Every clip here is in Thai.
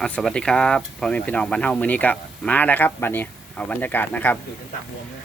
อะสวัสดีครับพ่อแม่พี่น้องบ้านเฮามื้อนี้ก็มาแล้วครับบัดนี้เอาบรรยากาศนะครับอยู่จนตับบวมนะ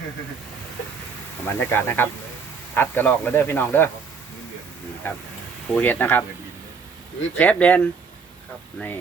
เอาบรรยากาศนะครับพัดกระลอกแล้วเด้อพี่น้องเด้อนี่ครับผู้เฮ็ดนะครับเชฟเด่นนี่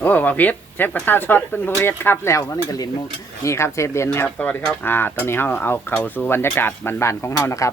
โอ้ว่าพิษเชฟกระทะช็อตเป็นผู้เฮ็ดครับแล้ววันนี้ก็เล่นมุกนี่ครับเชฟเด่นครับสวัสดีครับอ่าตอนนี้เราเอาเข้าสู่บรรยากาศบ้านๆของเรานะครับ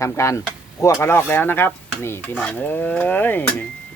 ทำการคั่วกระลอกแล้วนะครับ นี่พี่น้องเอ้ย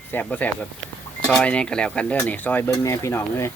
แสบบ่แสบกับ ซอยเนี่ยก็แล้วกันเด้อนี่ซอยเบิ้งเนี่ยพี่น้องเอ้ย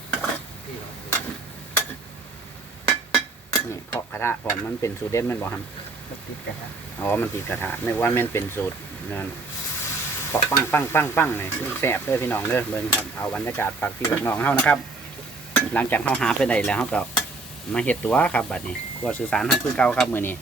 นี่เพราะกระทะผมมันเป็นสูตรเด็ดแมันบอกครับติดกันฮะอ๋อมันติดกระทะนึกว่ามันเป็นสูตรเงินเพาะปังปังปังปังนี่แสบเด้อพี่น้องเด้อเบิ้งครับเอาบรรยากาศฝากพี่ฝากน้องเฮานะครับ หลังจากเฮาหาไปได้แล้วเฮาก็มาเฮ็ดตัวครับบัดนี้ครัวสื่อสารเฮาคือเก่าครับมื้อนี้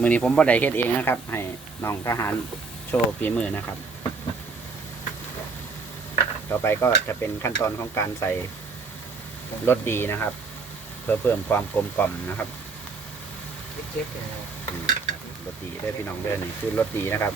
มือนี้ผมบ่ได้เฮ็ดเองนะครับ ให้น้องทหารโชว์ฝีมือนะครับ ต่อไปก็จะเป็นขั้นตอนของการใส่รสดีนะครับ เพื่อเพิ่มความกลมกล่อมนะครับเช็คเนี่ยอืมครับรสดีได้อพี่น้องเด้อนี่คือรสดีนะครับ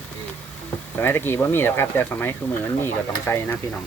สมัยตะกี้บ่มีหรอกครับ แต่สมัยคือมือมันมีก็ต้องใส่นะพี่น้อง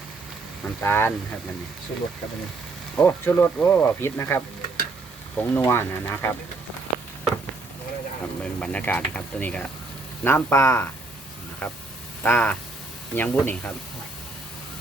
น้ำตาลครับมันนี่สูตรรสครับอันนี้โอ้ชูรสโอ้พิษนะครับผงนัวนะนะครับครับเป็นบรรยากาศนะครับ ตัวนี้ก็น้ำปลานะครับ ตาอิหยังบุญนี่ครับ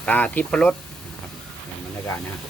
ตาทิพรสนะครับเป็นบรรยากาศนะครับ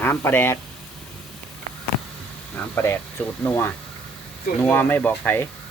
น้ำปลาแดก น้ำปลาแดกสูตรนัว นัวไม่บอกไผ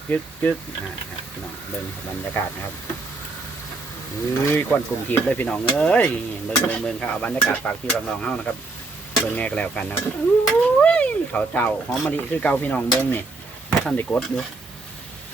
จึ๊กจึ๊กอ่าครับพี่น้องเบิ่งบรรยากาศนะครับเอ้ยควันกลุ่มทีมเลยพี่น้องเอ้ยเบิ่งเบิ่งเบิ่งครับเอาบรรยากาศฝากพี่ฝากน้องเฮานะครับเบิ่งแง่ก็แล้วกันนะครับอุ้ยเขาวเจ้าหอมมะลิคือเก่าพี่น้องเบิ่งนี่มาท่านได้กดอยู่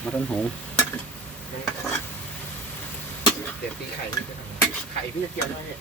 มาท่านหง เดี๋ยวตีไข่พี่จะทำไงไข่พี่จะเกี่ยวได้เนี่ย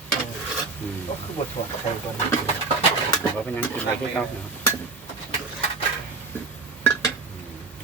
อืมก็คือบดถั่วไข่ตัวนี้เราเป็นหยังกินอะไรคือเก่านะครับ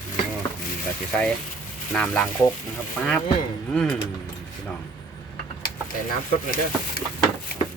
อืมนี่ก็จะใส่น้ำล้างโคกนะครับปั๊บอืมพี่น้องใส่น้ำสดหน่อยเด้อ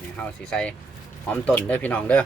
นี่เฮาสิใส่หอมต้นเด้อพี่น้องเด้อ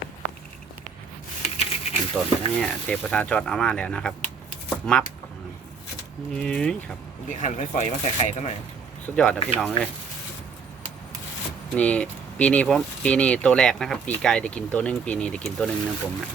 หอมต้นนี่เทพประชาจอดเอามาแล้วนะครับ มับนี่ครับพี่หั่นฝอยมาใส่ไข่ซะหน่อย สุดยอดนะพี่น้องเลยนี่ปีนี้ผมปีนี้ตัวแรกนะครับ ปีกายได้กินตัวหนึ่งปีนี้ได้กินตัวหนึ่งนะผมนะ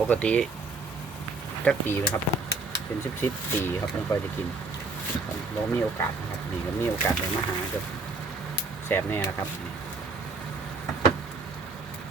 ปกติจักปีเลยครับ เป็นสิบสิบปีครับไม่ค่อยได้กินเรามีโอกาสนะครับนี่ก็มีโอกาสได้มาหาก็แสบแน่นะครับ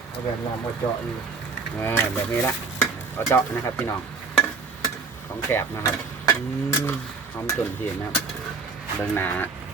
เอาแบบลองมาเจาะอยู่เออแบบนี้ละเอาเจาะนะครับ พี่น้องของแสบนะครับอืมหอมตุ่นทีนะครับ เบื้องหนา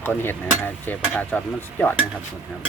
คนเห็ดนะครับเชฟประชาจอดมันสุดยอดนะครับสุดครับ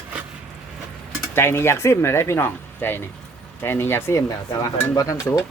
ใจนี่อยากซิมเลยได้พี่น้อง ใจนี่ใจนี่อยากซิมแล้วแต่ว่ามันบ่ทันสุก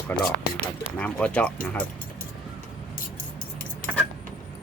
กกระดอกนะครับน้ำอ้อเจาะนะครับ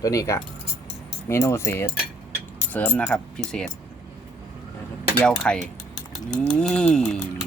ตัวนี้ก็เมนูเสษเสริมนะครับ พิเศษเกี๊ยวไข่ นี่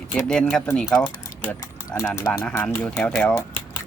เจ็บเด่นครับตัวนี้เขาเปิดอันนั้นร้านอาหารอยู่แถวแถว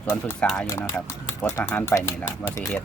สวนศึกษาอยู่นะครับรถทหารไปนี่แหละว่าสิเฮ็ด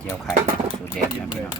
เกี๊ยวไข่สูตรเด็ดนะพี่น้อง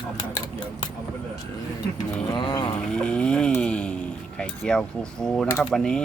เอาไปเอาเดี๋ยวเอาไปเลยนี่ไข่เจียวฟูๆนะครับ วันนี้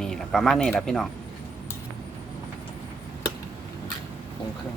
นี่แหละประมาณนี้แหละพี่น้องปรุงเครื่อง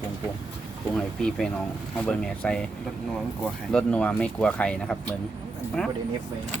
ปรุงปรุงปรุงให้พี่ไปน้องเอาเบิ้งเนี่ยใส่รสนัวไม่กลัวไข่รสนัวไม่กลัวใครนะครับเบิ้งอันนี้ประเด็นเอฟไปเนี่ย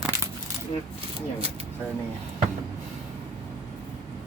เซอร์นี่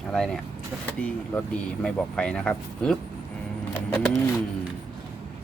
อะไรเนี่ยรสดีรสดีไม่บอกใครนะครับปึ๊บอืม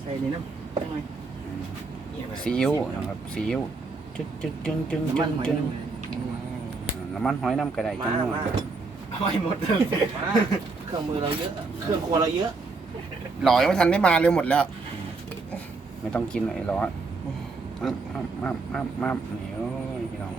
ใส่นี่น้ำได้ไหมซีอิ๊วนะครับซีอิ๊วจึ๊กจึ๊กจึ๊งจึ๊งน้ำมันหอยจึ๊งน้ำน้ำมันหอยน้ำกระไดจังหน่อยเอาให้หมดเลยเครื่องมือเราเยอะ เครื่องครัวเราเยอะ หล่อยังไม่ทันได้มาเลยหมดแล้ว ไม่ต้องกินไอ้ร้อนมับมับมับมับมับนี่โอ้ยพี่น้อง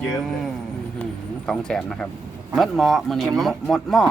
เยิ้มๆเลยอื้อหือท้องแสบนะครับหมดหม้อมือนี้เค็มไหมหมดหม้อ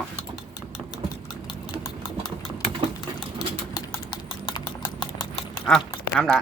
เอาน้ำละ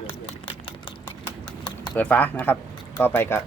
เปิดฟ้านะครับ ก็ไปกับ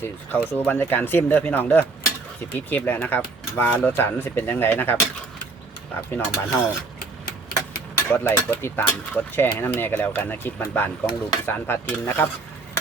สิเข้าสู่บรรยากาศซิมเด้อพี่น้องเด้อสิปิดคลิปแล้วนะครับ ว่ารสชาติมันสิเป็นยังไงนะครับฝากพี่น้องบ้านเฮา กดไลค์กดติดตามกดแชร์ให้น้ำแน่กันแล้วกันนะคลิปบ้านๆของลูกอีสานพาทินนะครับ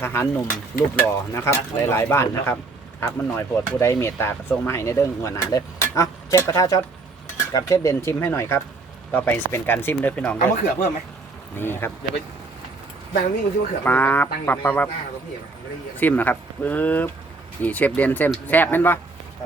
ทหารหนุ่มรูปหล่อนะครับหลายๆบ้านนะครับพักมันหน่อยโปรดผู้ใดเมตตากระทรงมาให้ในเด้งหัวหน้าเด้อเอาเชฟกระทะช็อตกับเชฟเด่นชิมให้หน่อยครับต่อไปเป็นการซิมเด้อพี่น้องเอาเด้อมะเขือเพิ่มไหมนี่ครับ เดี๋ยวไปแบ่งนี่มันที่มะเขือปั๊บตั้งอยู่ปั๊บปั๊บปั๊บ หน้ารถพี่อะไม่ได้เยอะซิมนะครับปึ๊บนี่เชฟเด่นเซมแซ่บแม่นปะ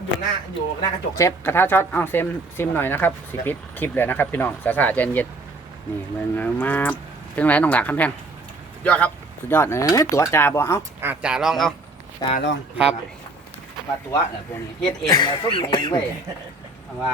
อยู่หน้าอยู่หน้ากระจก เชฟกระทะช็อตเอาเซมซิมหน่อยนะครับสิปิดคลิปเลยนะครับพี่น้องสาสาใจเย็น นี่เมืองมาถึงไหนน้องหลักคำแพงยอดครับสุดยอดเออตัวจ่าบ่เอาอะจ่าลองเอาจ่าลองครับ ปลาตัวเนี่ยพวกนี้เฮ็ดเองเลยซุ่มเองเว้ยเพราะว่า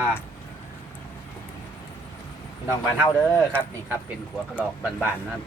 พี่น้องบ้านเฮาเด้อครับนี่ครับเป็นขัวกระดอกบานๆนะครับ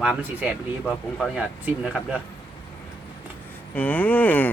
ว่ามันสีแสบดีบ่ผมขออนุญาตซิมนะครับเด้ออืม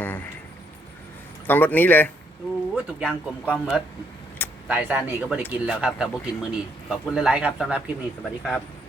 ต้องรสนี้เลยอู้ยทุกอย่างกลมกล่อมหมด ตายซานี่ก็ไม่ได้กินแล้วครับถ้าบ่กินมื้อนี้ขอบคุณหลายๆครับสำหรับคลิปนี้สวัสดีครับ